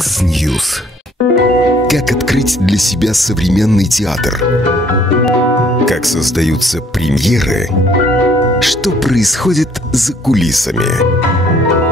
X-News. Как открыть для себя современный театр? Как создаются премьеры? Что происходит за кулисами?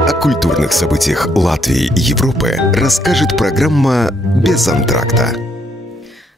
О культурных событиях Латвии и Европы расскажет программа «Без антракта».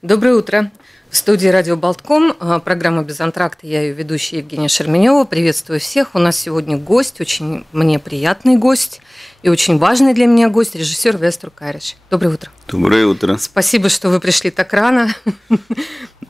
Доброе утро. В студии «Радио Болтком» а, программа «Без антракта». Я ее ведущая Евгения Шерменева. Приветствую всех. У нас сегодня гость, очень мне приятный гость и очень важный для меня гость, режиссер Вестер Карич. Доброе утро. Доброе утро. Спасибо, что вы пришли так рано.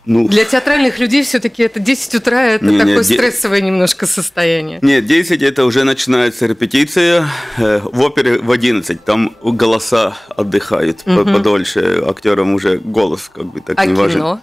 Ну, Для театральных людей все-таки это 10 утра, это не, такое не, стрессовое немножко состояние. Нет, 10 это уже начинается репетиция. Э, в опере в 11, там голоса отдыхают угу. подольше, актерам уже голос как бы так а не важен. Кино?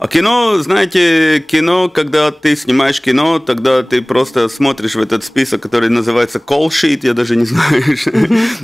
А кино, знаете, кино, когда ты снимаешь кино, тогда ты просто смотришь в этот список, который называется call sheet, я даже не знаю,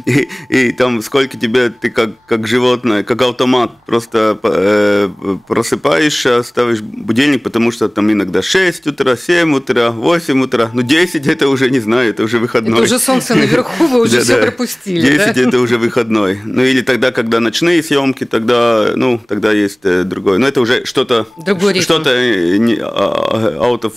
и, и там сколько тебе, ты как, как животное, как автомат, просто э, просыпаешься, ставишь будильник, потому что там иногда 6 утра, 7 утра, 8 утра, ну 10 это уже не знаю, это уже выходной. Это уже солнце наверху, вы уже все пропустили, 10 это уже выходной. Ну или тогда, когда ночные съемки, тогда, ну, тогда есть э, другое. Но это уже что-то Другой ритм. Что-то э, а, а, out of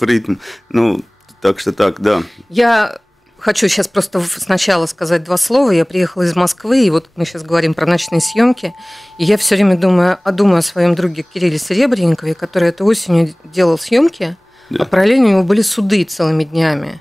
rhythm. Ну, так что так, да. Я хочу сейчас просто сначала сказать два слова. Я приехала из Москвы, и вот мы сейчас говорим про ночные съемки. И я все время думаю, а думаю о своем друге Кирилле Серебренникове, который этой осенью делал съемки, да. а параллельно у него были суды целыми днями.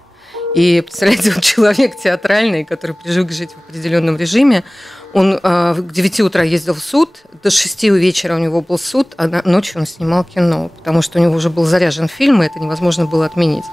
И представляете, он человек театральный, который привык жить в определенном режиме. Он э, к 9 утра ездил в суд, до 6 вечера у него был суд, а ночью он снимал кино, потому что у него уже был заряжен фильм, и это невозможно было отменить.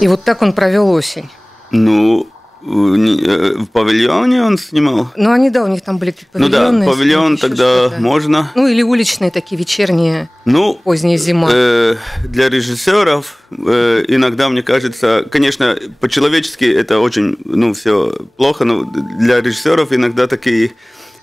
И вот так он провел осень. Ну, в павильоне он снимал? Ну, они, да, у них там были какие-то павильоны. Ну да, павильон тогда можно. Ну, или уличные такие вечерние, ну, поздняя зима. Э, для режиссеров э, иногда, мне кажется, конечно, по-человечески это очень, ну, все плохо, но для режиссеров иногда такие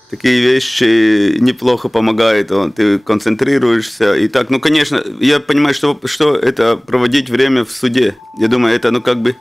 такие вещи неплохо помогают, ты концентрируешься и так. Ну, конечно, я понимаю, что, что это проводить время в суде. Я думаю, это, ну, как бы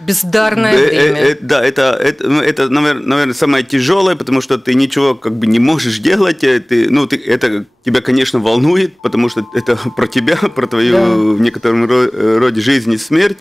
Бездарное э, время. Э, э, да, это, это, ну, это наверное, наверное, самое тяжелое, потому что ты ничего как бы не можешь делать. Ты, ну, ты, это тебя, конечно, волнует, потому что это про тебя, про твою да. в некотором роде жизнь и смерть.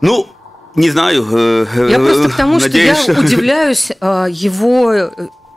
Ну, не знаю. Я просто к тому, надеюсь, что я удивляюсь его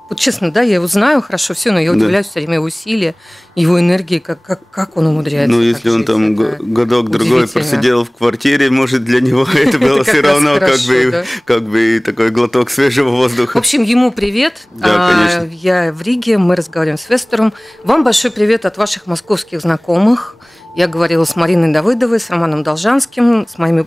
вот честно, да, я его знаю хорошо, все, но я удивляюсь да. все время его усилия, его энергии, как, как, как он умудряется. Ну, если он там годок-другой просидел в квартире, может, для него это было все равно как бы, как бы такой глоток свежего воздуха. В общем, ему привет. Да, конечно. Я в Риге, мы разговариваем с Вестером. Вам большой привет от ваших московских знакомых. Я говорила с Мариной Давыдовой, с Романом Должанским, с моими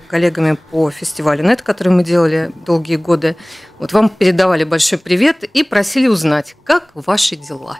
коллегами по фестивалю «Нет», который мы делали долгие годы. Вот вам передавали большой привет и просили узнать, как ваши дела?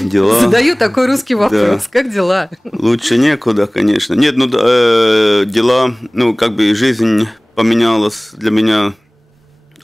дела? Задаю такой русский вопрос. Да. Как дела? Лучше некуда, конечно. Нет, ну, э, дела, ну, как бы жизнь поменялась для меня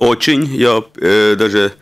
очень. Я э, даже,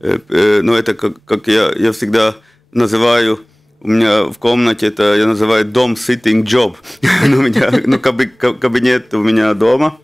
э, э, ну, это как, как я, я всегда называю – у меня в комнате это я называю дом sitting job. ну, у меня, ну, кабинет у меня дома.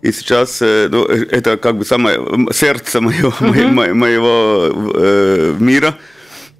И сейчас э, ну, это как бы самое сердце моего, uh-huh. моего э, мира.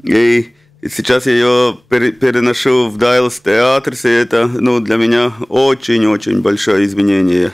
И сейчас я ее переношу в Дайлс театр, и это ну, для меня очень-очень большое изменение.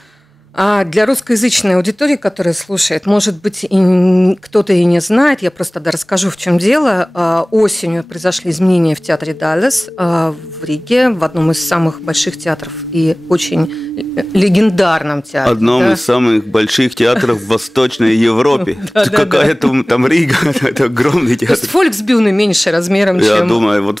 А для русскоязычной аудитории, которая слушает, может быть, и кто-то и не знает, я просто тогда расскажу, в чем дело. А, осенью произошли изменения в театре Даллас а, в Риге, в одном из самых больших театров и очень легендарном театре. Одном да? из самых больших театров в Восточной Европе. Какая там Рига, это огромный театр. То есть Фольксбюhne меньше размером, чем... Я думаю, вот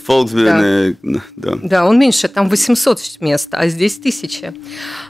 Фольксбюhne, да. Да, он меньше, там 800 мест, а здесь тысяча.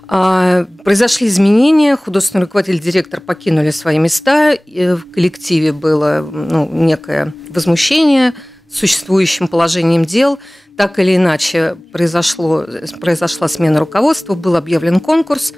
А, произошли изменения, художественный руководитель, директор покинули свои места, в коллективе было ну, некое возмущение существующим положением дел. Так или иначе произошло, произошла смена руководства, был объявлен конкурс.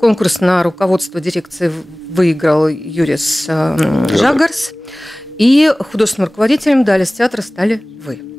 Конкурс на руководство дирекции выиграл Юрис э, Жагарс. И художественным руководителем Далис театра стали вы.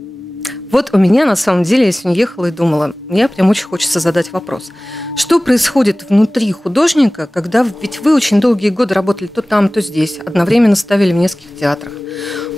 Вот у меня на самом деле, я сегодня ехала и думала, мне прям очень хочется задать вопрос. Что происходит внутри художника, когда, ведь вы очень долгие годы работали то там, то здесь, одновременно ставили в нескольких театрах,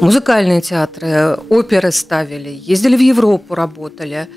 музыкальные театры, оперы ставили, ездили в Европу, работали,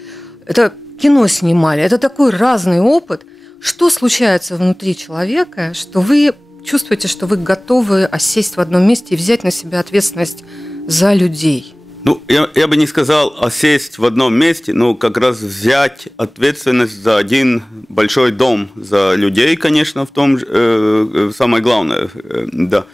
это кино снимали, это такой разный опыт. Что случается внутри человека, что вы чувствуете, что вы готовы осесть в одном месте и взять на себя ответственность за людей? Ну, я, я бы не сказал осесть в одном месте, но как раз взять ответственность за один большой дом, за людей, конечно, в том же, э, э самое главное, э, да.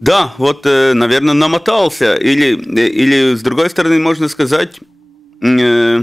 Да, вот, э, наверное, намотался, или, э, или с другой стороны, можно сказать, э,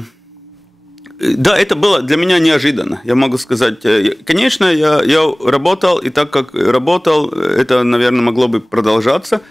да, это было для меня неожиданно, я могу сказать. Э, конечно, я, я работал, и так как работал, это, наверное, могло бы продолжаться.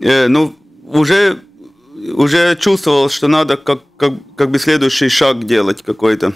Э, ну, уже уже чувствовал, что надо как, как, как бы следующий шаг делать какой-то.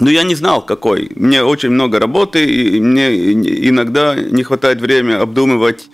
Но я не знал, какой. Мне очень много работы, и мне иногда не хватает времени обдумывать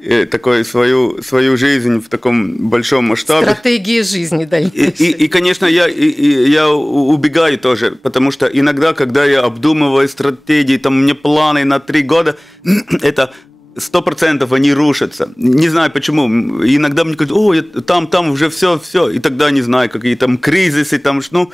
э, такой свою, свою жизнь в таком большом масштабе. Стратегии жизни дальнейшей. И, и, и конечно, я, и, и, я убегаю тоже, потому что иногда, когда я обдумываю стратегии, там мне планы на три года, это сто процентов они рушатся. Не знаю почему. Иногда мне говорят, о, там, там уже все, все. И тогда не знаю, какие там кризисы, там, ну...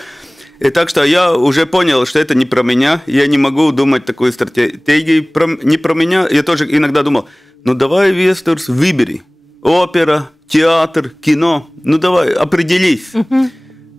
И так что я уже понял, что это не про меня. Я не могу думать такую стратегию про, не про меня. Я тоже иногда думал, ну давай, Виестурс, выбери. Опера, театр, кино. Ну давай, определись. Uh-huh.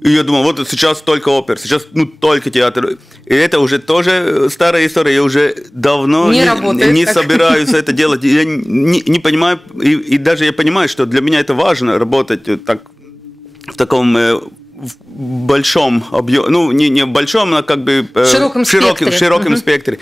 И я думал, вот сейчас только опер, сейчас ну только театр. И это уже тоже э, старая история. Я уже давно не, не, работает, не собираюсь это делать. Я не, не понимаю, и, и даже я понимаю, что для меня это важно работать так в таком э, в большом объеме, ну не не в большом, а как бы э, в широком, широком спектре. широком угу. спектре.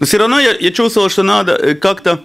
Но все равно я, я чувствовал, что надо как-то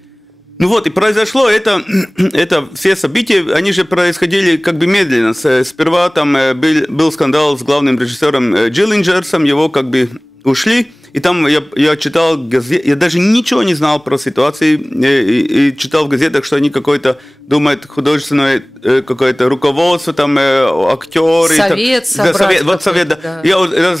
ну вот, и произошло это, это все события, они же происходили как бы медленно. Сперва там э, был, был скандал с главным режиссером э, Джиллинджерсом, его как бы ушли, и там я, я читал газеты, я даже ничего не знал про ситуацию, э, и, и читал в газетах, что они какой-то, думают, художественное э, какое-то руководство, там, э, актеры. Совет там, да, совет, Вот совет, да. да. Я раз,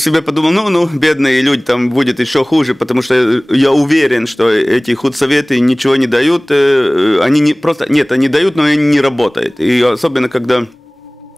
себе подумал, ну, ну, бедные люди, там будет еще хуже, потому что я уверен, что эти худсоветы ничего не дают, они не, просто, нет, они дают, но они не работают. И особенно, когда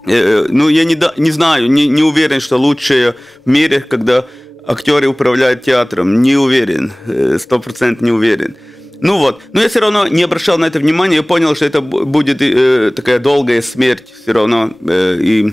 ну, я не, не знаю, не, не уверен, что лучшее в мире, когда актеры управляют театром. Не уверен, э, сто процентов не уверен. Ну вот, но я все равно не обращал на это внимания, я понял, что это будет э, такая долгая смерть все равно. Э, и...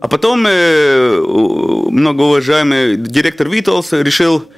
А потом э, многоуважаемый директор Витлс решил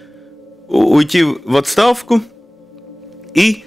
уйти в отставку, и,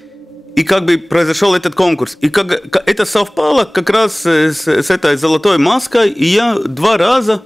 и как бы произошел этот конкурс. И как, это совпало как раз с, с этой золотой маской, и я два раза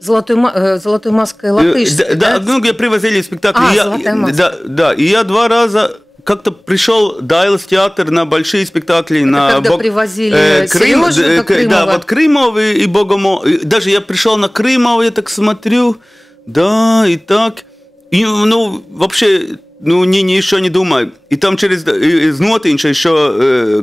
золотой, э, золотой маской латышской, э, да? Да, ну, где привозили спектакль. А, я, маска. Да, да, и я два раза как-то пришел Дайлс театр на большие спектакли. Это на когда Бог... привозили э, Крым, э, Да, вот Крымов и, и Богомо. Даже я пришел на Крымов, я так смотрю, да, и так. И, ну, вообще, ну, не, не, еще не думаю. И там через из Нотинча еще э,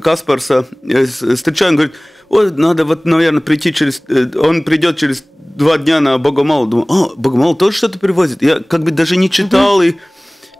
Каспарса э, встречаю, он говорит, Ой, надо вот, наверное, прийти через... Э, он придет через два дня на Богомол. Думаю, а, Богомол тоже что-то привозит. Я как бы даже не читал, и,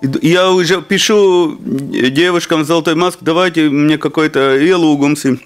и я уже пишу девушкам в золотой маске, давайте мне какой-то елугумсы.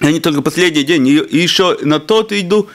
Они только последний день. И, и еще на тот иду,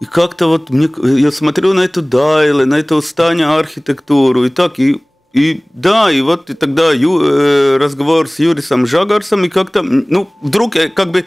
и как-то вот мне, я смотрю на эту Дайлы, на эту Станя архитектуру, и так, и, и да, и вот и тогда ю, э, разговор с Юрисом Жагарсом, и как-то, ну, вдруг как бы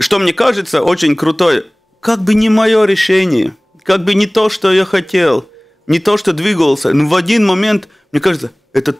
что мне кажется очень крутой, как бы не мое решение, как бы не то, что я хотел, не то, что двигался, но в один момент, мне кажется, это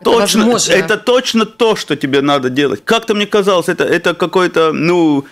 это точно, возможно. это точно то, что тебе надо делать. Как-то мне казалось, это, это какой-то, ну,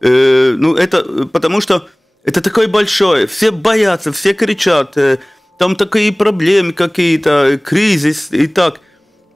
э, ну, это, потому что это такое большое, все боятся, все кричат, э, там такие проблемы какие-то, кризис и так.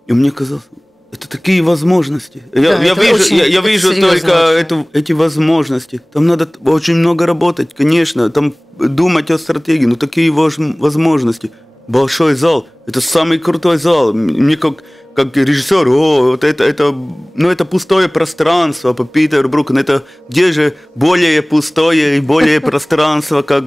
И мне казалось, это такие возможности. Я, да, я вижу, очень, я, я вижу только эту, эти возможности. Там надо очень много работать, конечно, там думать о стратегии, но такие возможности. Большой зал, это самый крутой зал. Мне как как режиссер, о, вот это, это, ну, это пустое пространство по Питеру Брукену, это где же более пустое и более пространство, как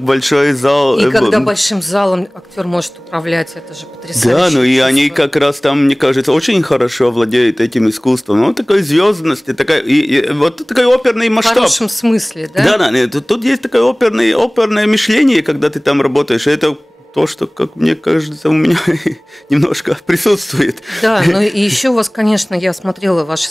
большой зал. И когда большим залом актер может управлять, это же потрясающе. Да, ну и они как раз там, мне кажется, очень хорошо владеют этим искусством. Ну, такой звездности, такая, и, и, вот такой оперный масштаб. В хорошем смысле, да? Да, да, нет, тут есть такое оперное, оперное мышление, когда ты там работаешь. Это то, что, как мне кажется, у меня немножко присутствует. Да, ну и еще у вас, конечно, я смотрела ваши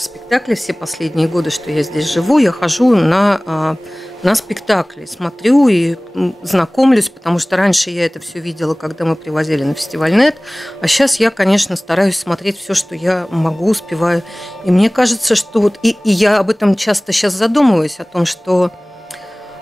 спектакли все последние годы, что я здесь живу, я хожу на, а, на спектакли, смотрю и знакомлюсь, потому что раньше я это все видела, когда мы привозили на фестиваль НЕТ, а сейчас я, конечно, стараюсь смотреть все, что я могу, успеваю. И мне кажется, что вот, и, и я об этом часто сейчас задумываюсь, о том, что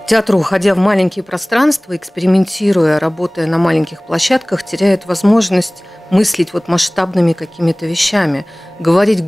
Театр, уходя в маленькие пространства, экспериментируя, работая на маленьких площадках, теряет возможность мыслить вот масштабными какими-то вещами, говорить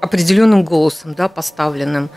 определенным голосом, да, поставленным,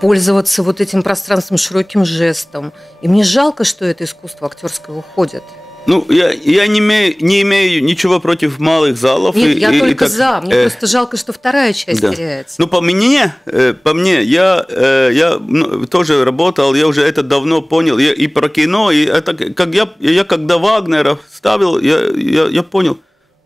пользоваться вот этим пространством широким жестом. И мне жалко, что это искусство актерское уходит. Ну, я, я не, имею, не имею ничего против малых залов. Нет, и, я и, только и так, за. Мне э, просто жалко, что вторая часть да. теряется. Ну, по мне, э, по мне, я, э, я ну, тоже работал, я уже это давно понял. Я, и про кино, и это, как я, я когда Вагнера ставил, я, я, я понял,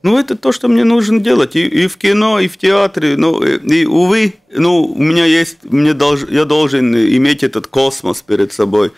ну, это то, что мне нужно делать и, и в кино, и в театре. Ну, и, и увы, ну, у меня есть, мне долж, я должен иметь этот космос перед собой.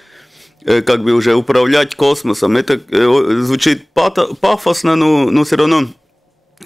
Э, как бы уже управлять космосом. Это э, звучит пафосно, но, но все равно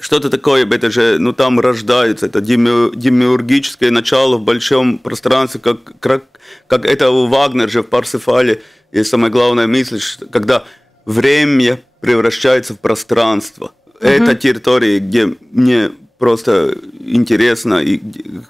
что-то такое, это же, ну там рождается, это демиургическое начало в большом пространстве, как, как, как это у Вагнер же в Парсифале, и самая главная мысль, когда время превращается в пространство. Угу. Это территория, где мне просто интересно, и,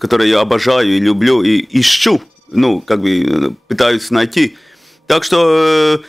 которую я обожаю и люблю, и ищу, ну, как бы пытаюсь найти. Так что э,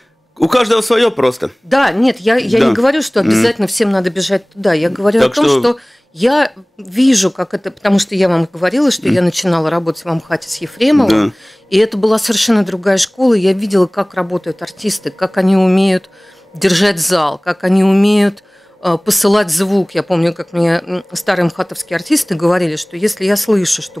у каждого свое просто. Да, нет, я, я да. не говорю, что обязательно mm. всем надо бежать туда. Я говорю так о том, что... что я вижу, как это, потому что я вам говорила, что mm. я начинала работать в Амхате с Ефремовым, да. и это была совершенно другая школа. Я видела, как работают артисты, как они умеют держать зал, как они умеют э, посылать звук. Я помню, как мне старые мхатовские артисты говорили, что если я слышу, что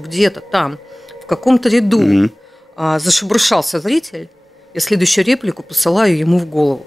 где-то там, в каком-то ряду mm. зашебуршался зритель, я следующую реплику посылаю ему в голову.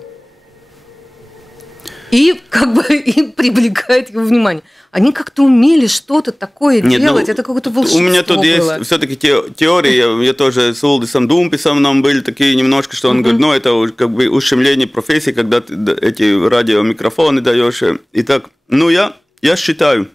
И как бы и привлекает его внимание. Они как-то умели что-то такое Нет, ну, делать, ну, это какое-то волшебство У меня тут было. есть все-таки те, теории, я, я тоже с Улдисом Думписом нам были такие немножко, что он uh-huh. говорит, ну это как бы ущемление профессии, когда ты эти радиомикрофоны даешь. И так, ну я, я считаю,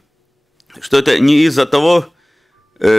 что это не из-за того,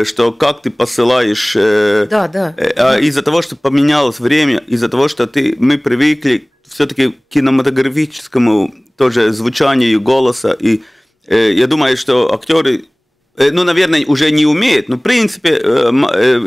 что как ты посылаешь, э, да, да. Э, а из-за того, что поменялось время, из-за того, что ты, мы привыкли все-таки к кинематографическому тоже звучанию голоса, и я думаю, что актеры ну, наверное, уже не умеют, но, в принципе,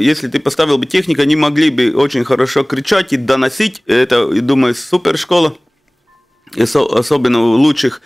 если ты поставил бы технику, они могли бы очень хорошо кричать и доносить. Это, я думаю, супер школа, особенно у лучших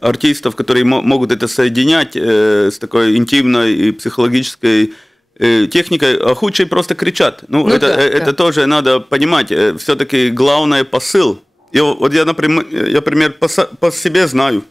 артистов, которые могут это соединять э, с такой интимной и психологической э, техникой, а худшие просто кричат. Ну, ну это, да, это да. тоже надо понимать. Э, Все-таки главное посыл. И вот я, например, я, например по, по себе знаю.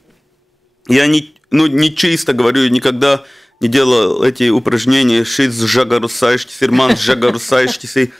Я не, ну, не чисто говорю, никогда не делал эти упражнения «Шиц жагарусаешти, серман жагарусаешти».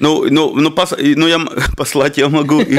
Ну, ну, ну, пос, ну я послать я могу и,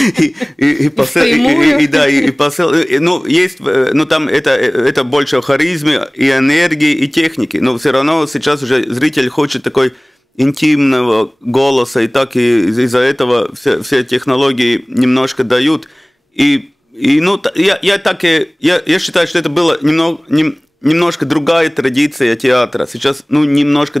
и, и, и, посыл, и, и, да, и, и посыл. Ну, есть, э, ну там это, это больше о харизме и энергии и техники. Но все равно сейчас уже зритель хочет такой интимного голоса, и так и из-за этого все, все технологии немножко дают. И, и ну, я, я так и, я, я считаю, что это было немного, нем, немножко другая традиция театра. Сейчас, ну, немножко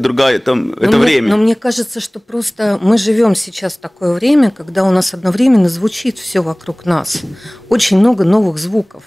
другая, там, но это мне, время. Но мне кажется, что просто мы живем сейчас в такое время, когда у нас одновременно звучит все вокруг нас. Очень много новых звуков.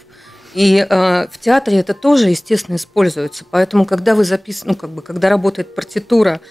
И э, в театре это тоже, естественно, используется. Поэтому, когда вы записываете, ну, как бы, когда работает партитура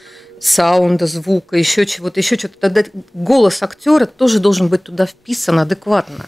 саунда, звука, еще чего-то, еще чего-то, тогда голос актера тоже должен быть туда вписан адекватно.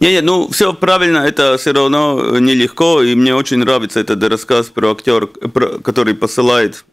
Не, не, ну все правильно, это все равно нелегко, и мне очень нравится этот рассказ про актера, который посылает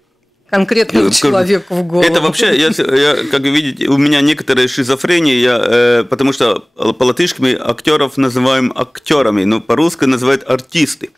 конкретному человеку в голову. Это вообще, я, я, как вы видите, у меня некоторые шизофрения, я, э, потому что по-латышски мы актеров называем актерами, но по-русски называют артисты.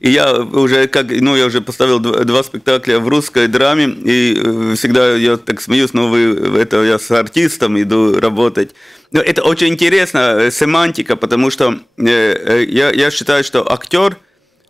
И я уже как, ну, я уже поставил два, два спектакля в русской драме, и э, всегда я так смеюсь, но вы, это я с артистом иду работать. Но это очень интересно, э, семантика, потому что э, я, я считаю, что актер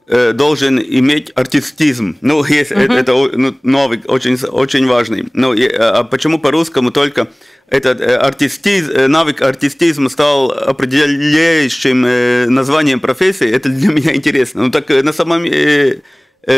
должен иметь артистизм. Ну, есть, uh-huh. это, это ну, новый, очень, очень важный. Ну, и, а почему по-русскому только этот артистиз, навык артистизма стал определяющим названием профессии, это для меня интересно. Ну, так на самом,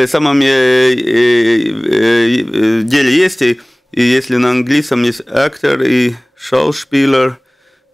самом деле есть, и, и если на английском есть актер и шауспилер –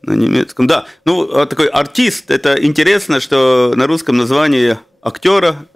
на немецком. Да, ну, а такой артист, это интересно, что на русском название актера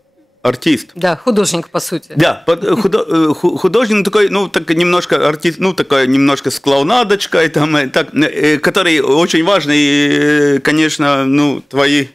артист. Да, художник, по сути. Да, э, художник такой, ну, так немножко артист, ну, такая немножко с клоунадочкой, там, э, так, э, который очень важный, конечно, ну, твои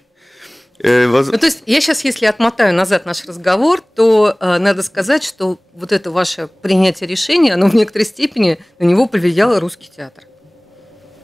ну, то есть я сейчас, если отмотаю назад наш разговор, то э, надо сказать, что вот это ваше принятие решения, оно в некоторой степени на него повлияло русский театр.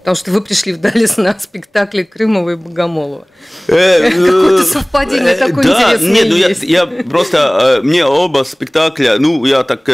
Потому что вы пришли в Далис на спектакле Крымова и Богомолова. Э, Какое-то совпадение э, такое интересное Нет, ну я просто, э, мне оба спектакля, ну, я так,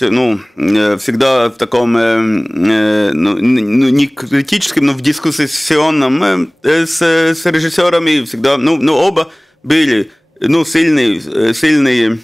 ну, всегда в таком, ну, ну, не критическом, но в дискуссионном с, с режиссерами всегда, ну, ну, оба были, ну, сильные, сильные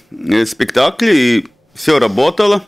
спектакли, и все работало.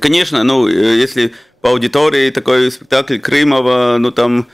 Конечно, ну, если по аудитории такой спектакль Крымова, ну там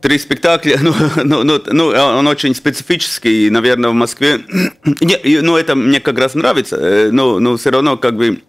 три спектакля, ну, ну, ну, ну, он очень специфический, наверное, в Москве. Не, ну, это мне как раз нравится, э, но, но все равно как бы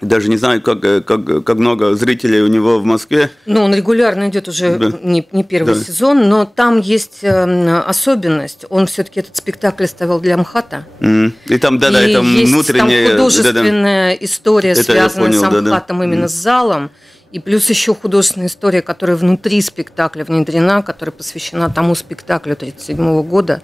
даже не знаю, как, э, как, как много зрителей у него в Москве. Ну, он регулярно идет уже да. не, не первый да. сезон, но там есть э, особенность. Он все-таки этот спектакль ставил для МХАТа. Mm. И там, да, да, это внутренняя... Там художественная да, да. история, это связанная понял, с МХАТом, да, да. именно mm. с залом. И плюс еще художественная история, которая внутри спектакля внедрена, которая посвящена тому спектаклю 1937 года,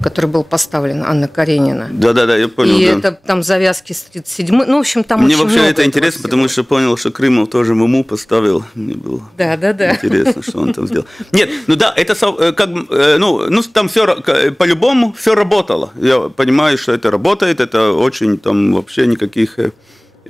который был поставлен Анна Каренина. Да-да-да, я понял. И да. это там завязки с 37 Ну, в общем, там Мне вообще это интересно, всего. потому что понял, что Крымов тоже Муму поставил. Мне было да, да, да. интересно, что он там сделал. Нет, ну да, это э, как, э, ну, ну там все, по-любому все работало. Я понимаю, что это работает, это очень там вообще никаких э,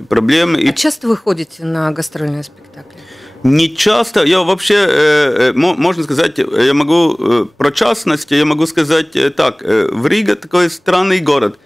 проблем. А часто вы ходите на гастрольные спектакли? Не часто. Я вообще, э, э, можно сказать, я могу э, про частности, я могу сказать так. В Риге такой странный город.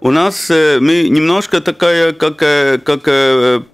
У нас мы немножко такая, как, как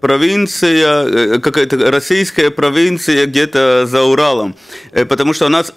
провинция, какая-то российская провинция где-то за Уралом. Потому что у нас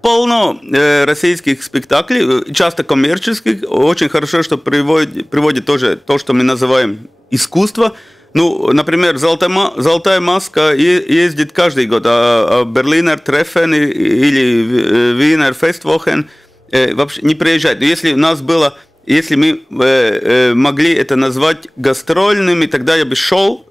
полно российских спектаклей, часто коммерческих. Очень хорошо, что приводит, приводит тоже то, что мы называем искусство. Ну, например, Золотая, Золотая маска ездит каждый год, а, а Берлинер Трефен или Винер Фествохен э, вообще не приезжает. Если у нас было, если мы э, э, могли это назвать гастрольными, тогда я бы шел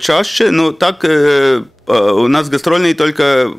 чаще, но так у нас гастрольный только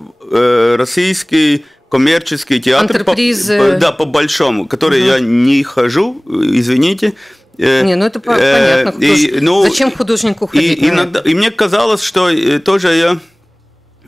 российский коммерческий театр. По, по, да, по большому, который угу. я не хожу, извините. Э, не, ну это э, понятно. И, ну, Зачем художнику ходить? И, иногда, и мне казалось, что э, тоже я,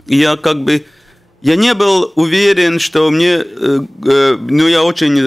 я как бы я не был уверен, что мне, ну я очень,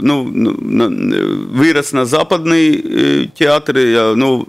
ну, ну вырос на западный театр, я, ну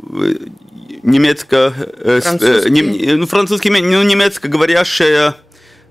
немецко, французский, не, ну французский, ну немецко говорящая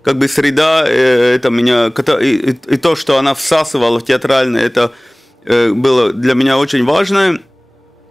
как бы среда, это меня, и, и то, что она всасывала в театральное, это Э, было для меня очень важно.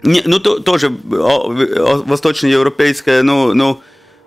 Не, ну, то, тоже восточноевропейское, ну, ну,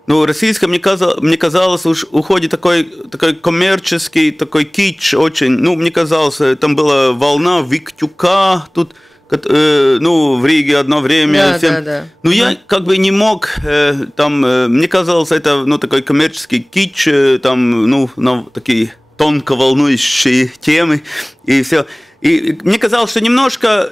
ну, российское, мне казалось, мне казалось, уж уходит такой, такой коммерческий, такой кич очень. Ну, мне казалось, э, там была волна Виктюка, тут, э, ну, в Риге одно время. Да, всем. да, да. Ну, я как бы не мог, э, там, э, мне казалось, это, ну, такой коммерческий кич, э, там, ну, ну, такие тонко волнующие темы и все. И мне казалось, что немножко,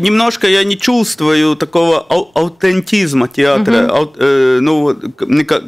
немножко я не чувствую такого ау- аутентизма театра. Угу. Ау- э, ну,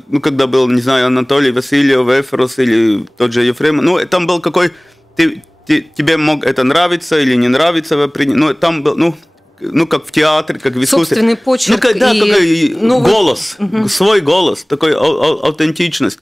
ну, когда был, не знаю, Анатолий Васильев, Эфрос или тот же Ефрем, ну, там был какой... Ты, ты, тебе мог это нравиться или не нравиться, ну, там был, ну, ну, как в театре, как в искусстве. Собственный почерк ну, как, да, и... Какой, новый... голос, угу. свой голос, такой ау- аутентичность.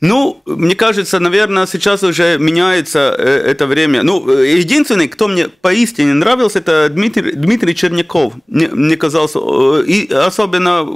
Ну, мне кажется, наверное, сейчас уже меняется э, это время. Ну, э, единственный, кто мне поистине нравился, это Дмитрий, Дмитрий Черняков. Мне, мне казался, э, и особенно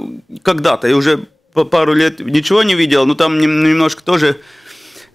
когда-то, я уже пару лет ничего не видел, но там немножко тоже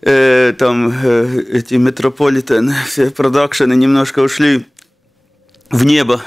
э, там э, эти метрополитен, все продакшены немножко ушли в небо,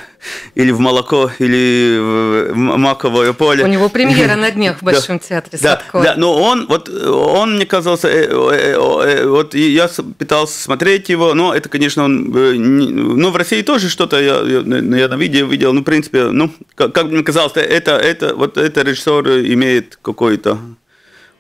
или в молоко, или в маковое поле. У него премьера на днях в Большом театре да, да, но он, вот, он мне казался, э, э, э, вот я пытался смотреть его, но это, конечно, он, ну, в России тоже что-то, я, я, на видео видел, ну, в принципе, ну, как, как мне казалось, это, это, вот это режиссер имеет какой-то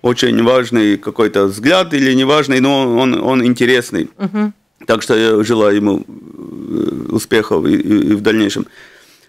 очень важный какой-то взгляд или неважный, но он, он интересный. Угу. Так что я желаю ему э, успехов и, и, и в дальнейшем.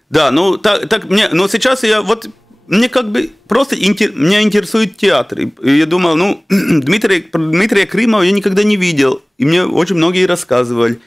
Да, ну так, так мне, но сейчас я вот мне как бы просто интер, меня интересует театр. И я думал, ну, Дмитрия, Дмитрия Крымова я никогда не видел. И мне очень многие рассказывали.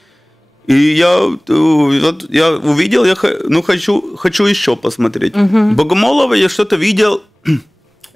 И я, э, вот, я увидел, я ну, хочу, хочу еще посмотреть. Угу. Богомолова я что-то видел.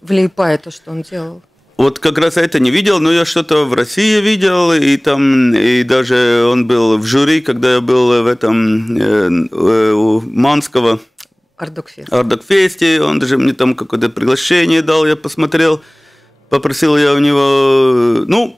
В Лиепае то, что он делал. Вот как раз это не видел, но я что-то в России видел, и там, и даже он был в жюри, когда я был в этом э, э у Манского. Артдокфест. Артдокфесте, он даже мне там какое-то приглашение дал, я посмотрел, попросил я у него, ну,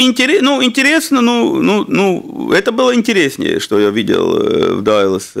интерес, ну интересно, ну, ну, ну, это было интереснее, что я видел э, в Дайлес.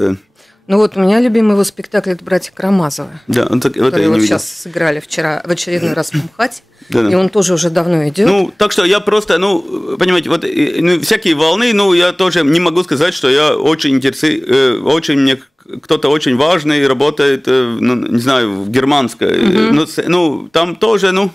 Ну вот у меня любимый его спектакль это «Братья Карамазовы», да, он так, который вот сейчас сыграли вчера в очередной раз в МХАТе. Да, да. И он тоже уже давно идет. Ну, так что я просто, ну, понимаете, вот ну, всякие волны, ну, я тоже не могу сказать, что я очень интересую, э, очень мне кто-то очень важный работает, э, ну, не знаю, в германской. Угу. Ну, ну, там тоже, ну,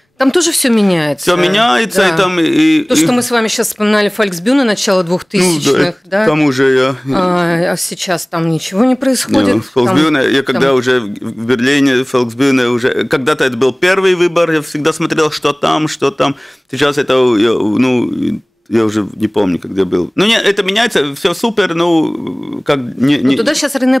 там тоже все меняется. Все меняется, да. и там... И, То, и... что мы с вами сейчас вспоминали Фольксбюна начала 2000-х, ну, да, да? К тому же я... А, а сейчас там ничего не происходит. Нет, Фольксбюна, там, я когда там... уже в Берлине, Фольксбюна уже... Когда-то это был первый выбор, я всегда смотрел, что там, что там. Сейчас это, я, ну, я уже не помню, когда был. Ну, нет, это меняется, все супер, ну, как... Не, не... Ну, туда сейчас Рене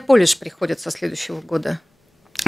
Полиш приходит со следующего года.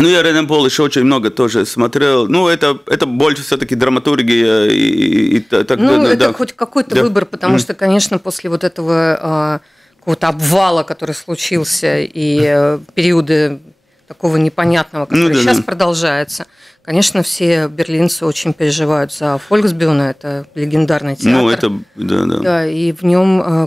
Ну, я Ренем Пол еще очень много тоже смотрел. Ну, это, это больше все-таки драматургия и, и, и так Ну, да, это да. хоть какой-то да. выбор, потому mm. что, конечно, после вот этого а, какого-то обвала, который случился, и а, периоды такого непонятного, который ну, да, сейчас да. продолжается, Конечно, все берлинцы очень переживают за Фольксбюна, это легендарный театр. Ну, это, да, да. Да, и в нем, э,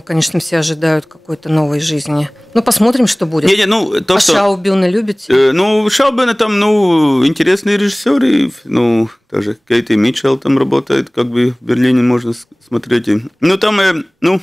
конечно, все ожидают какой-то новой жизни. Ну, посмотрим, что будет. Не, не, ну, то, а что... Шаубюна любите? Э, ну, Шаубюна там, ну, интересный режиссер, и, ну, даже Кейти Митчелл там работает, как бы в Берлине можно смотреть. Ну, там, э, ну,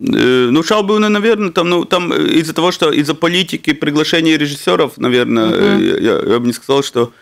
э, ну, Шаубюна, наверное, там, ну, там из-за того, что из-за политики приглашения режиссеров, наверное, угу. я, я бы не сказал, что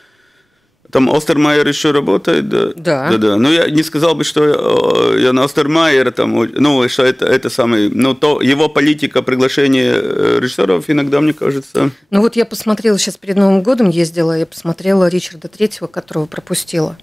там Остермайер еще работает, да? Да. Да, да. Но я не сказал бы, что я на Остермайера там, ну, что это, это самый, ну, то его политика приглашения э, режиссеров иногда, мне кажется. Ну, вот я посмотрела сейчас перед Новым годом, ездила, я посмотрела Ричарда Третьего, которого пропустила.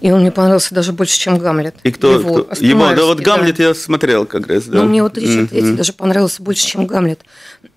И он мне понравился даже больше, чем Гамлет. И кто? Его, кто? его да, вот Гамлет да. я смотрел как раз. Да. Но мне вот Ричард mm-hmm. даже понравился больше, чем Гамлет.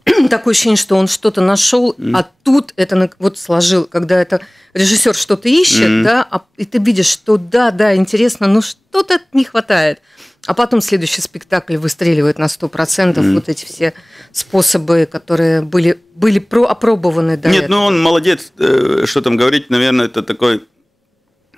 Такое ощущение, что он что-то нашел, mm-hmm. а тут это вот сложил, когда это режиссер что-то ищет, mm-hmm. да, а, и ты видишь, что да, да, интересно, но что-то не хватает. А потом следующий спектакль выстреливает на 100%. Mm. Вот эти все способы, которые были, были про, опробованы до Нет, этого. ну он молодец, э, что там говорить. Наверное, это такой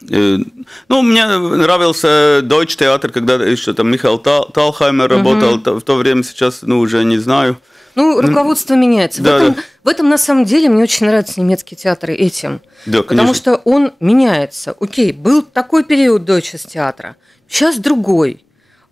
ну, мне нравился Deutsche театр, когда еще там Михаил Талхаймер работал угу. в то время, сейчас, ну, уже не знаю. Ну, руководство меняется. Да, в, этом, да. в этом, на самом деле, мне очень нравятся немецкие театры этим. Да, потому что он меняется. Окей, был такой период Deutsche театра, сейчас другой.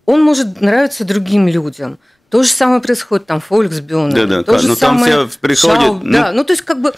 Он может нравиться другим людям. То же самое происходит там в Фольксбюне. Да, да, то же но самое там все приходит. Шау, ну... Да, ну то есть как бы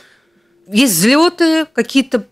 есть взлеты, какие-то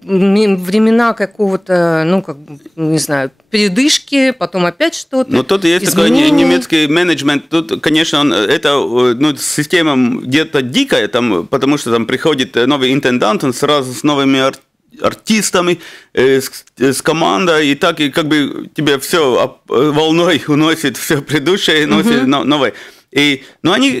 времена какого-то, ну, как не знаю, передышки, потом опять что-то. Но тут есть изменения. такой немецкий менеджмент. Тут, конечно, он, это ну, система где-то дикая, там, потому что там приходит новый интендант, он сразу с новыми ар артистами, э, с, с командой, и так, и как бы тебе все волной уносит все предыдущее и носит угу. новое. И, ну, они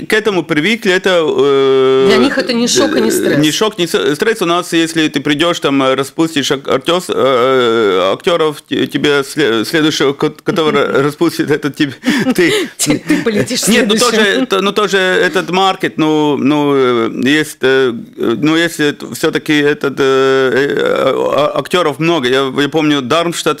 к этому привыкли, это... Э, Для них это не шок и не стресс. Не шок, не стресс. У нас, если ты придешь, там, распустишь актер, э, актеров, тебе следующего, который распустит, это тебе... Ты, ты полетишь Нет, ну тоже, ну тоже этот маркет, ну, ну, есть, ну, если все-таки этот, а, актеров много. Я, я помню, Дармштадт,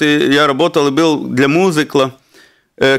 я работал и был для мюзикла,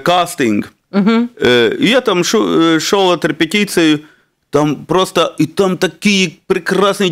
кастинг. Угу. Я там шел от репетиции, там просто, и там такие прекрасные,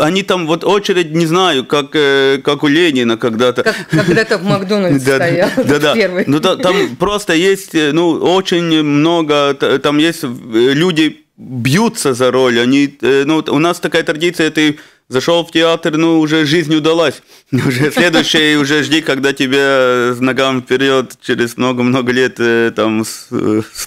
они там вот очередь, не знаю, как, э, как у Ленина когда-то. Как когда-то в Макдональдсе стоял. Да, да. Первый. Ну, там просто есть, э, ну, очень много, там есть люди, бьются за роль, они, ну, у нас такая традиция, ты зашел в театр, ну, уже жизнь удалась. Уже следующее, уже жди, когда тебя с ногам вперед через много-много лет э, там с, с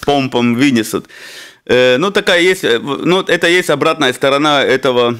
помпом вынесут. Э, ну, такая есть, э, ну, это есть обратная сторона этого,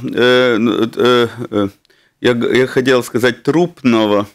я, я хотел сказать, трупного,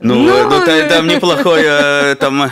ну, ну, ну там, там неплохое, там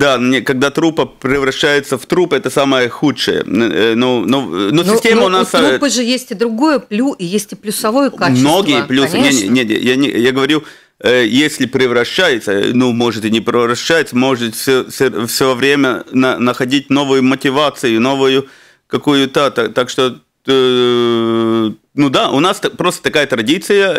да, когда трупа превращается в труп, это самое худшее. Э, ну, ну, ну, ну система но, у нас... У э, трупа же есть и другое, плю, есть и плюсовое качество. Многие плюсы. Не, не, не, я, не, я говорю, э, если превращается, ну, может и не превращается, может все, все, все время на, находить новую мотивацию, новую какую-то, так, так что ну да, у нас просто такая традиция,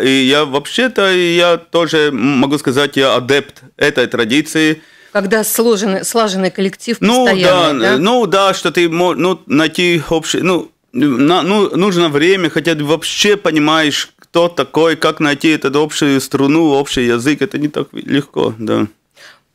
и я вообще-то, я тоже могу сказать, я адепт этой традиции. Когда сложенный, слаженный коллектив ну, да, да, ну да, что ты ну, найти общий, ну, на, ну, нужно время, хотя ты вообще понимаешь, кто такой, как найти эту общую струну, общий язык, это не так легко, да.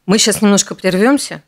Мы сейчас немножко прервемся,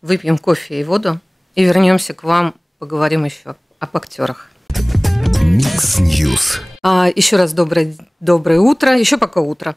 выпьем кофе и воду и вернемся к вам, поговорим еще об актерах. Mix News. А, еще раз доброе, доброе утро, еще пока утро.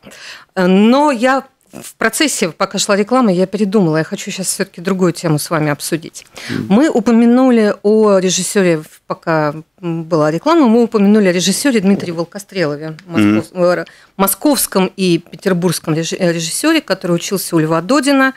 Но я в процессе, пока шла реклама, я передумала. Я хочу сейчас все-таки другую тему с вами обсудить. Мы упомянули о режиссере, пока была реклама, мы упомянули о режиссере Дмитрии Волкострелове, москов, мм московском и петербургском режиссере, который учился у Льва Додина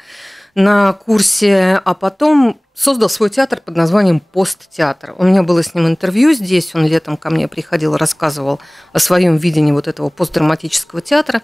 на курсе, а потом создал свой театр под названием «Посттеатр». У меня было с ним интервью здесь, он летом ко мне приходил, рассказывал о своем видении вот этого постдраматического театра.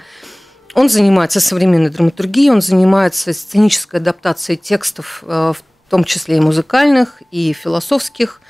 Он занимается современной драматургией, он занимается сценической адаптацией текстов, э, в том числе и музыкальных, и философских,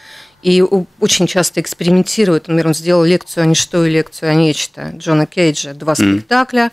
и очень часто экспериментирует. Например, он сделал лекцию о ничто и лекцию о нечто Джона Кейджа, два mm. спектакля.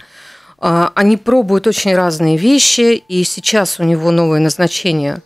А, они пробуют очень разные вещи, и сейчас у него новое назначение.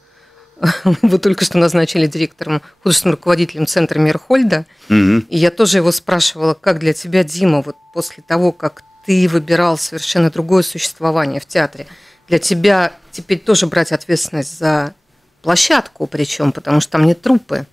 Вы только что назначили директором, художественным руководителем центра Мирхольда. Mm-hmm. И я тоже его спрашивала, как для тебя, Дима, вот после того, как ты выбирал совершенно другое существование в театре. Для тебя теперь тоже брать ответственность за площадку, причем, потому что там нет трупы.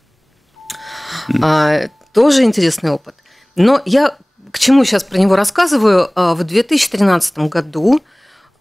А, тоже интересный опыт. Но я к чему сейчас про него рассказываю? А, в 2013 году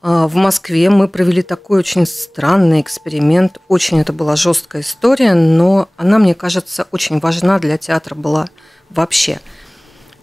а, в Москве мы провели такой очень странный эксперимент. Очень это была жесткая история, но она, мне кажется, очень важна для театра была вообще –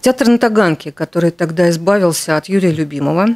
Театр на Таганке, который тогда избавился от Юрия Любимого,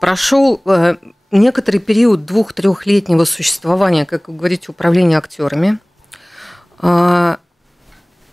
прошел э, некоторый период двух-трехлетнего существования, как вы говорите, управления актерами, э,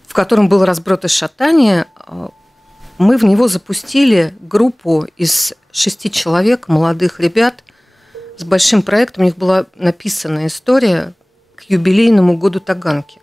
в котором был разброд и шатание. Э, мы в него запустили группу из шести человек, молодых ребят, с большим проектом. У них была написана история к юбилейному году Таганки.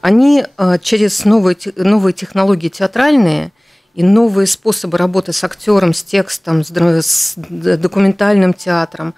Они а, через новые, новые технологии театральные и новые способы работы с актером, с текстом, с документальным театром,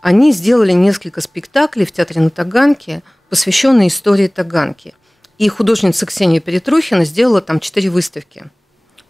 они сделали несколько спектаклей в театре на Таганке, посвященные истории Таганки. И художница Ксения Перетрухина сделала там четыре выставки,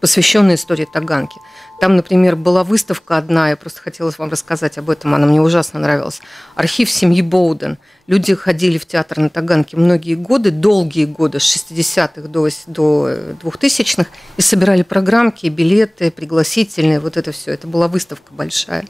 посвященные истории Таганки. Там, например, была выставка одна, я просто хотела вам рассказать об этом, она мне ужасно нравилась. Архив семьи Боуден. Люди ходили в театр на Таганке многие годы, долгие годы, с 60-х до, до 2000-х, и собирали программки, билеты, пригласительные, вот это все. Это была выставка большая.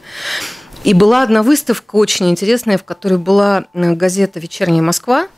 И была одна выставка очень интересная, в которой была э, газета «Вечерняя Москва»,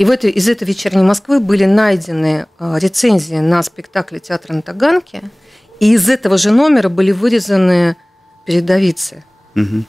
и в этой, из этой «Вечерней Москвы» были найдены э, рецензии на спектакли театра на Таганке – и из этого же номера были вырезаны передовицы. Угу.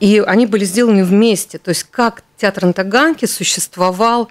И они были сделаны вместе. То есть как театр на Таганке существовал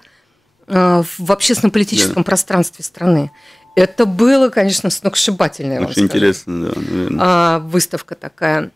э, в общественно-политическом да. пространстве страны. Это было, конечно, сногсшибательное. Очень интересно, да, наверное. А, выставка такая.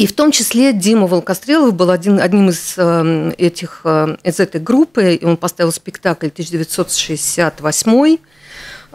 И в том числе Дима Волкострелов был один, одним из, э, этих, э, из этой группы, и он поставил спектакль 1968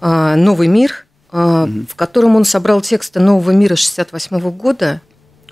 э, «Новый мир», в котором он собрал тексты «Нового мира» 68 года,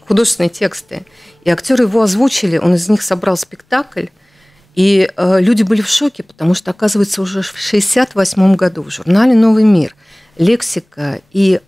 художественные тексты, и актеры его озвучили, он из них собрал спектакль, и люди были в шоке, потому что, оказывается, уже в 1968 году в журнале «Новый мир» лексика и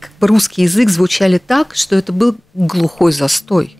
как бы русский язык звучали так, что это был глухой застой.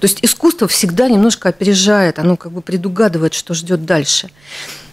То есть искусство всегда немножко опережает, оно как бы предугадывает, что ждет дальше.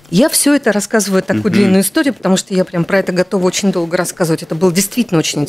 Я все это рассказываю такую mm-hmm. длинную историю, потому что я прям про это готова очень долго рассказывать. Это был действительно очень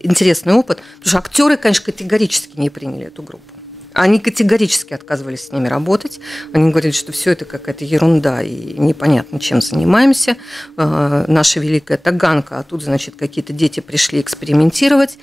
интересный опыт, потому что актеры, конечно, категорически не приняли эту группу. Они категорически отказывались с ними работать. Они говорили, что все это какая-то ерунда и непонятно, чем занимаемся. Э, наша великая Таганка, а тут, значит, какие-то дети пришли экспериментировать.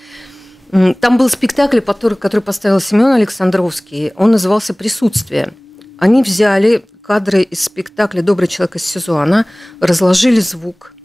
Там был спектакль, который, который поставил Семен Александровский. Он назывался «Присутствие». Они взяли кадры из спектакля «Добрый человек из Сезуана», разложили звук –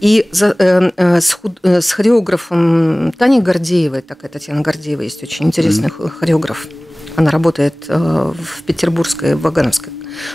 и за, э, э, с, худ, э, с хореографом Таней Гордеевой, такая Татьяна Гордеева есть очень интересный mm-hmm. хореограф. Она работает э, в Петербургской Вагановской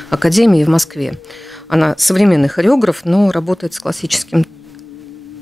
академии в Москве. Она современный хореограф, но работает с классическим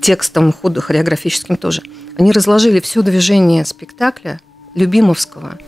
текстом, худо хореографическим тоже. Они разложили все движение спектакля Любимовского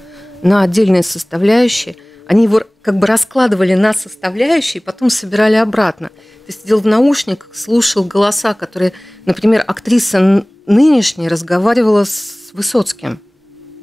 на отдельные составляющие – они его как бы раскладывали на составляющие, потом собирали обратно. Есть сидел в наушниках, слушал голоса, которые, например, актриса нынешняя разговаривала с Высоцким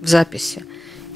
в записи.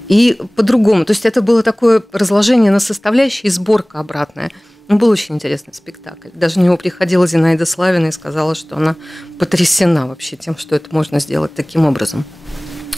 И по-другому. То есть это было такое разложение на составляющие и сборка обратная. Ну, был очень интересный спектакль. Даже на него приходила Зинаида Славина и сказала, что она потрясена вообще тем, что это можно сделать таким образом.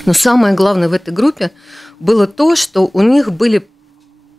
Но самое главное в этой группе было то, что у них были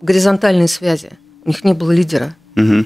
горизонтальные связи. У них не было лидера. Угу.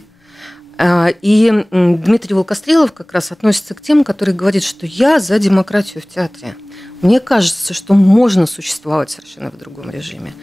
И Дмитрий Волкострелов как раз относится к тем, которые говорят, что я за демократию в театре. Мне кажется, что можно существовать совершенно в другом режиме.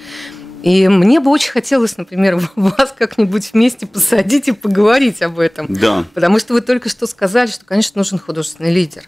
И мне бы очень хотелось, например, вас как-нибудь вместе посадить и поговорить об этом. Да. Потому что вы только что сказали, что, конечно, нужен художественный лидер.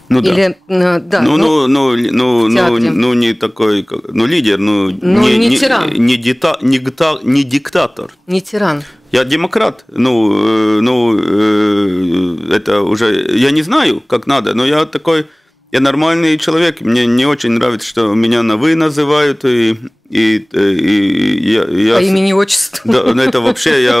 Ну Или, да. да. Ну, ну, ну, ну, ну, ну, не такой, ну, лидер, ну, ну не, не, тиран. Не, дита, не, гта, не диктатор. Не тиран. Я демократ. Ну, э, ну, э, это уже, я не знаю, как надо, но я такой я нормальный человек, мне не очень нравится, что меня на «вы» называют, и, и, и я, я... По имени отчеству. Да, ну это вообще, я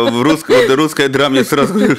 в русской, в русской драме сразу говорю,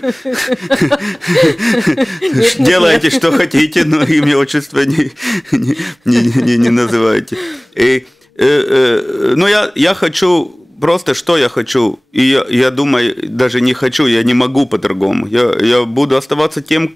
делайте, что хотите, но имя, отчество не, не, не, не называйте. И, э, э, но я, я хочу просто что я хочу, и я, я думаю, даже не хочу, я не могу по-другому. Я, я буду оставаться тем,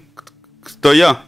кто я,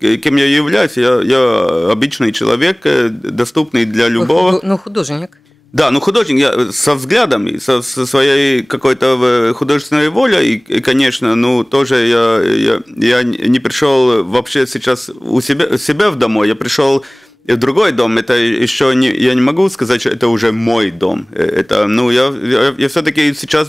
кем я являюсь. Я, я обычный человек, э, доступный для любого. Ну, художник. Да, ну художник я со взглядом, со, со своей какой-то э, художественной волей, и, и, конечно, ну тоже я, я, я не пришел вообще сейчас у себя, себя в домой, я пришел в другой дом, это еще не, я не могу сказать, что это уже мой дом. Э, это, ну, я, я, я все-таки сейчас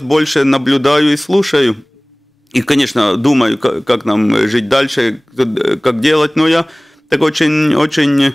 больше наблюдаю и слушаю и, конечно, думаю, как, нам жить дальше, как делать, но я так очень, очень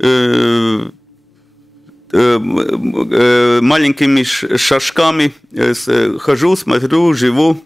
э, э, э маленькими шажками э, хожу, смотрю, живу,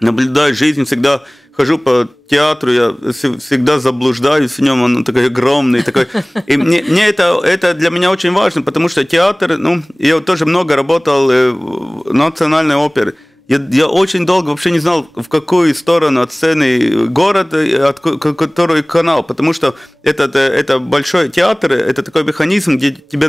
наблюдаю жизнь, всегда хожу по театру, я всегда заблуждаюсь в нем, он такой огромный, такой. И мне, мне это, это для меня очень важно, потому что театр, ну, я тоже много работал в национальной опере, я, я очень долго вообще не знал, в какую сторону от сцены город, от который канал, потому что этот, это большой театр, это такой механизм, где тебе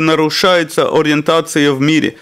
нарушается ориентация в мире.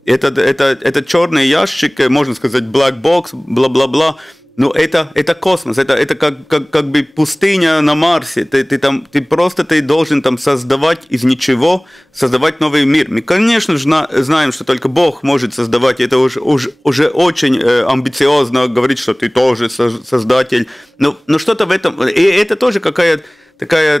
Это, это, это черный ящик, можно сказать, black box, бла-бла-бла. Но это, это космос, это, это как, как, как бы пустыня на Марсе. Ты, ты, там, ты просто ты должен там создавать из ничего, создавать новый мир. Мы, конечно же, знаем, что только Бог может создавать. Это уже, уже, уже очень э, амбициозно говорить, что ты тоже создатель. Но, но что-то в этом... И это тоже какая-то такая,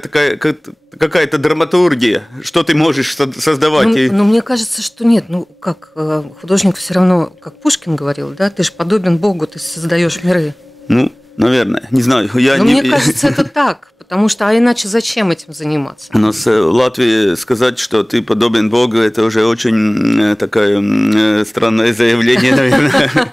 такая как- какая-то драматургия, что ты можешь со- создавать. Ну, И- ну, мне кажется, что нет. Ну, как э, художник все равно, как Пушкин говорил, да, ты же подобен Богу, ты создаешь миры. Ну, наверное, не знаю. Я Но не, мне кажется, это так, потому что, а иначе зачем этим заниматься? У нас э, в Латвии сказать, что ты подобен Богу, это уже очень э, такое странное заявление, наверное.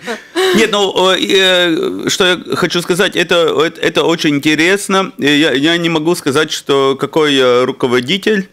Нет, ну, э, э, что я хочу сказать, это, это- это очень интересно. Я, я не могу сказать, что какой я руководитель,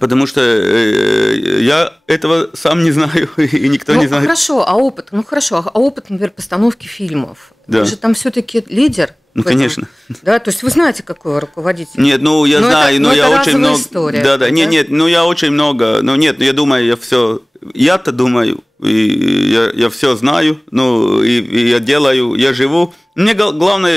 потому что э, я этого сам не знаю, и никто ну, не знает. хорошо, а опыт? Ну, хорошо, а опыт, например, постановки фильмов? Да. Же там все-таки лидер. Ну, этом. конечно. Да, то есть вы знаете, какой руководитель? Нет, ну я Ну, это- знаю, ну, но это я очень много. история, да, да, нет, да? нет, ну я очень много. Ну нет, ну я думаю, я все. Я-то думаю, и я, я все знаю, ну и, и я делаю, я живу. Мне гла- главное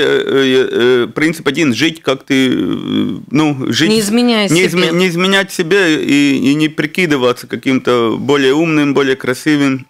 э, э, э, принцип один: жить как ты, ну жить. Не изменяя не, себе. изме- не изменять себе и, и не прикидываться каким-то более умным, более красивым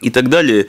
и так далее.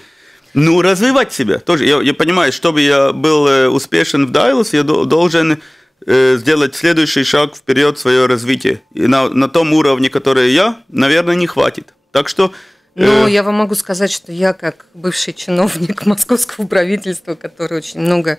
Ну, развивать себя тоже. Я, я понимаю, чтобы я был э, успешен в Дайлас, я до- должен э, сделать следующий шаг вперед в свое развитие. И на, на том уровне, который я, наверное, не хватит. Так что... э, Ну, я вам могу сказать, что я, как бывший чиновник московского правительства, который очень много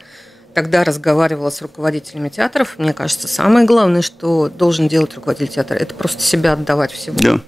тогда разговаривала с руководителями театров, мне кажется, самое главное, что должен делать руководитель театра, это просто себя отдавать всему. Да.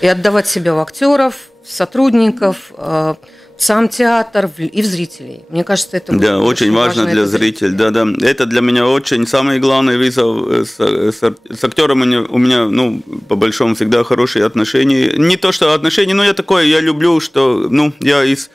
И отдавать себя в актеров, в сотрудников, э, сам театр и в зрителей. Мне кажется, это Да, очень важно для это зрителя. Да, да. Это для меня очень самый главный вызов. э, С, с, ар- с актером у меня, у меня, ну, по большому всегда хорошие отношения. Не то, что отношения, но я такой, я люблю, что, ну, я из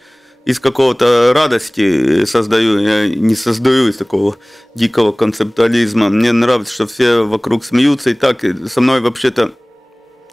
из какого-то радости создаю, я не создаю из такого дикого концептуализма. Мне нравится, что все вокруг смеются, и так со мной вообще-то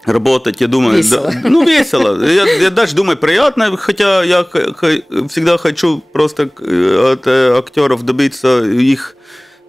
работать, я думаю, Весело. да, ну весело. Я, я даже думаю приятно, хотя я всегда хочу просто э, от э, актеров добиться их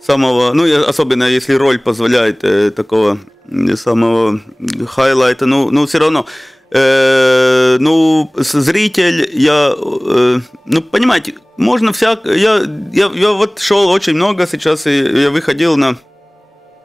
самого, ну особенно если роль позволяет э, такого э, самого хайлайта, ну, ну все равно. Э, ну, зритель, я, э, ну, понимаете, можно всяк, я, я, я вот шел очень много сейчас, и я выходил на,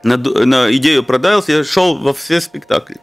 на, на идею продался, я шел во все спектакли.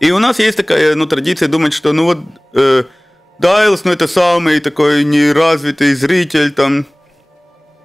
И у нас есть такая ну, традиция думать, что ну вот э, Дайлс, ну это самый такой неразвитый зритель, там,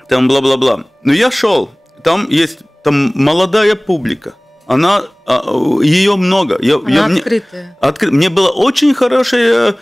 там бла-бла-бла. Но я шел, там есть там молодая публика. Она, а, ее много. Я, Она я- мне- откры- Мне было очень хорошее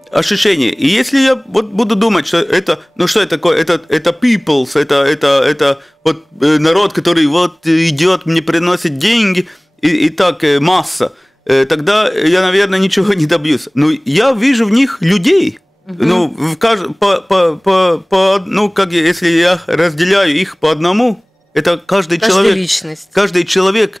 ощущение. И если я вот буду думать, что это, ну что это такое, это, это peoples, это, это, это вот э, народ, который вот идет, мне приносит деньги, и, и так э, масса, тогда я, наверное, ничего не добьюсь. Но я вижу в них людей. Ну, в кажд- по, по, по, по, ну, как если я разделяю их по одному, это каждый Каждая человек. личность. Каждый человек,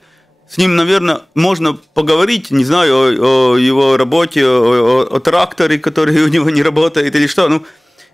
с ним, наверное, можно поговорить, не знаю, о, о его работе, о, о- о тракторе, который у него не работает или что. Ну,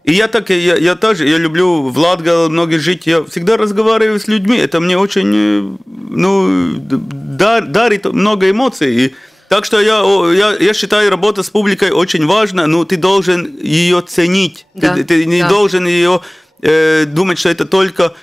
и я так, я, я тоже, я люблю в Латгале много жить, я всегда разговариваю с людьми, это мне очень, э, ну, дар- дарит много эмоций. И так что я, я, я считаю, работа с публикой очень важна, но ты должен ее ценить, Да, ты, ты не да. должен ее э, думать, что это только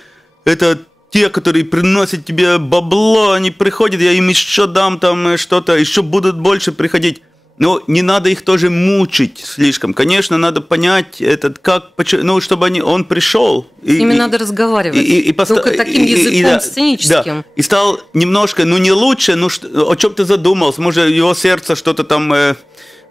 это те, которые приносят тебе бабло, они приходят, я им еще дам там э, что-то, еще будут больше приходить. Но не надо их тоже мучить слишком. Конечно, надо понять этот, как, ну, чтобы они, он пришел. С ними надо разговаривать. поста- Только таким и- и- языком и да, сценическим. да. И стал немножко, ну не лучше, ну о чем ты задумался, может его сердце что-то там э,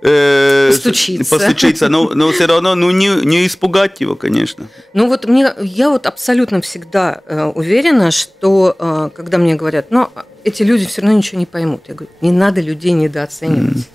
э, Постучится. постучится, но, но все равно, ну не, не испугать его, конечно. Ну вот мне, я вот абсолютно всегда э, уверена, что э, когда мне говорят, ну эти люди все равно ничего не поймут, я говорю, не надо людей недооценивать.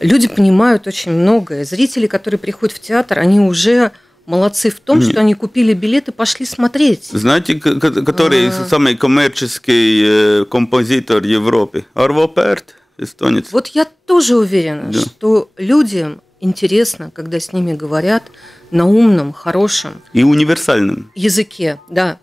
Люди понимают очень многое. Зрители, которые приходят в театр, они уже молодцы в том, Нет. что они купили билет и пошли смотреть. Знаете, который А. самый коммерческий э, композитор Европы? Арво Перт, эстонец. Вот я тоже уверена, Да. что людям интересно, когда с ними говорят на умном, хорошем И универсальным. языке, да.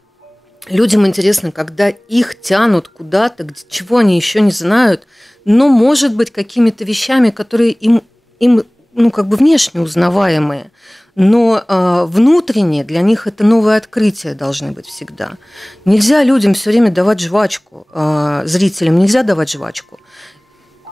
Людям интересно, когда их тянут куда-то, чего они еще не знают, но, может быть, какими-то вещами, которые им, им ну, как бы внешне узнаваемые. но э, внутренне для них это новое открытие должны быть всегда. Нельзя людям все время давать жвачку, э, зрителям нельзя давать жвачку.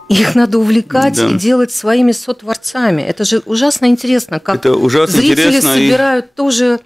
Их надо увлекать да. и делать своими сотворцами. Это же ужасно интересно, как это ужасно зрители интересно собирают и... тоже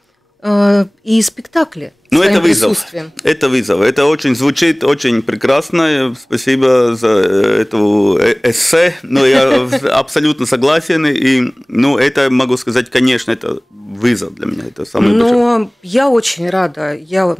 и спектакли. Ну, это вызов. Это вызов. Это очень звучит очень прекрасно. Спасибо за э, эту э, эссе. Но я абсолютно согласен. И, ну, это, могу сказать, конечно, это вызов для меня. Это самое Но большое. я очень рада. Я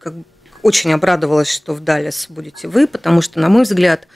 как, очень обрадовалась, что в Далес будете вы, потому что, на мой взгляд,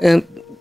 э,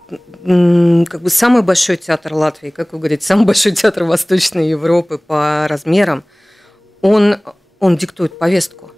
как бы самый большой театр Латвии, как вы говорите, самый большой театр Восточной Европы по размерам, он, он диктует повестку.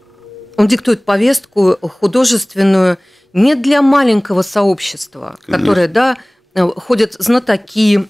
Он диктует повестку художественную не для маленького сообщества, Конечно. которое, да, ходят знатоки,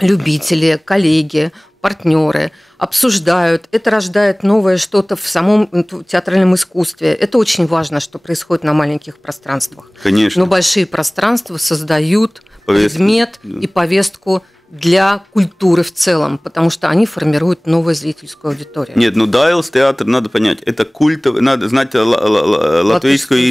любители, коллеги, партнеры, обсуждают, это рождает новое что-то в самом театральном искусстве. Это очень важно, что происходит на маленьких пространствах. Конечно. Но большие пространства создают повестку. предмет да. и повестку для культуры в целом, потому что они формируют новую зрительскую аудиторию. Нет, ну Дайлс театр, надо понять, это культ, надо знать латвийскую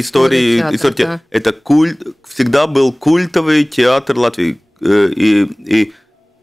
историю. Театр, историю. Да. Это культ, всегда был культовый театр Латвии. Э, и, и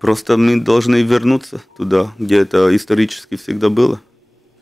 Просто мы должны вернуться туда, где это исторически всегда было.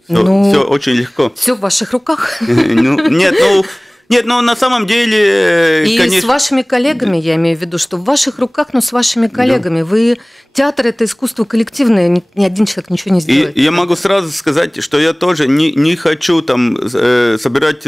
Все, ну, все очень легко. Все в ваших руках. Ну, нет, ну, нет, ну на самом деле, И конечно... с вашими коллегами, я имею в виду, что в ваших руках, но с вашими коллегами. Да. Вы театр это искусство коллективное, ни, ни один человек ничего не сделает. И я могу сразу сказать, что я тоже не, не хочу там э, собирать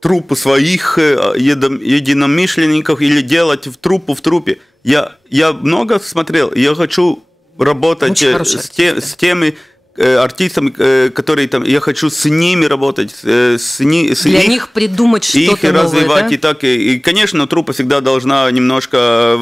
трупы своих э, единомышленников или делать в трупу в трупе. Я, я много смотрел, я хочу работать э, с, те, с теми э, артистами, э, которые там, я хочу с ними работать, с, ни, с Для них, них придумать что-то их развивать да? и так. И, и, конечно, трупа всегда должна немножко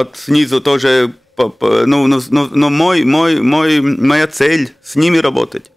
от снизу тоже, ну, но, но, но мой, мой, мой, моя цель с ними работать.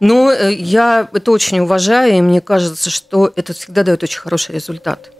Но я это очень уважаю, и мне кажется, что это всегда дает очень хороший результат.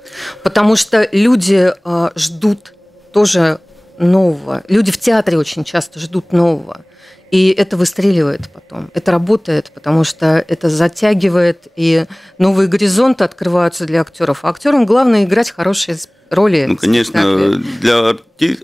Потому что люди ждут тоже нового. Люди в театре очень часто ждут нового. И это выстреливает потом. Это работает, потому что это затягивает, и новые горизонты открываются для актеров. А актерам главное играть хорошие роли. Ну, конечно, для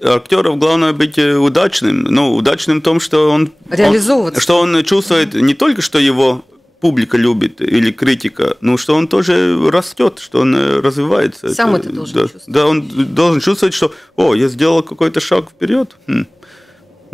актеров главное быть э, удачным. Ну, удачным в том, что он, он, что он чувствует не только, что его публика любит или критика, ну что он тоже растет, что он э, развивается. Сам это, это должен да, чувствовать. Да, он должен чувствовать, что, о, я сделал какой-то шаг вперед. Хм,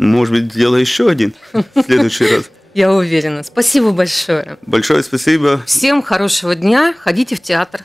может быть, сделаю еще один в следующий раз. Я уверена. Спасибо большое. Большое спасибо. Всем хорошего дня. Ходите в театр.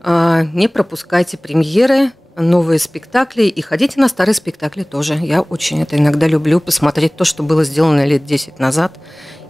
А, не пропускайте премьеры, новые спектакли и ходите на старые спектакли тоже. Я очень это иногда люблю, посмотреть то, что было сделано лет 10 назад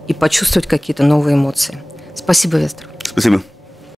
и почувствовать какие-то новые эмоции. Спасибо, Вестер. Спасибо.